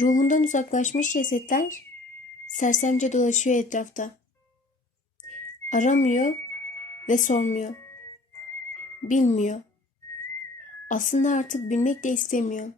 Ruhundan uzaklaşmış cesetler sersemce dolaşıyor etrafta. Aramıyor ve sormuyor. Bilmiyor. Aslında artık bilmek de istemiyor.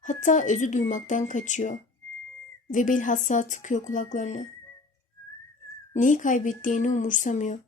Hatta özü duymaktan kaçıyor ve bilhassa tıkıyor kulaklarını. Neyi kaybettiğini umursamıyor.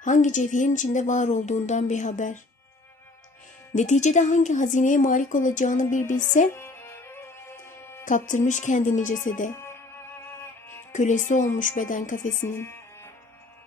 Hangi cevherin içinde var olduğundan bir haber. Neticede hangi hazineye malik olacağını bir bilse, kaptırmış kendini cesede. Kölesi olmuş beden kafesinin.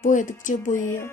Boyadıkça boyuyor.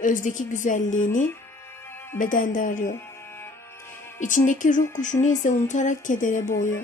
Özdeki güzelliğini bedende arıyor. İçindeki ruh kuşunu ise unutarak kedere boğuyor.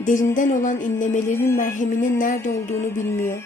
Derinden olan inlemelerin merheminin nerede olduğunu bilmiyor.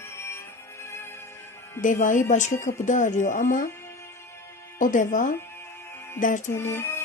Devayı başka kapıda arıyor ama o deva dert oluyor.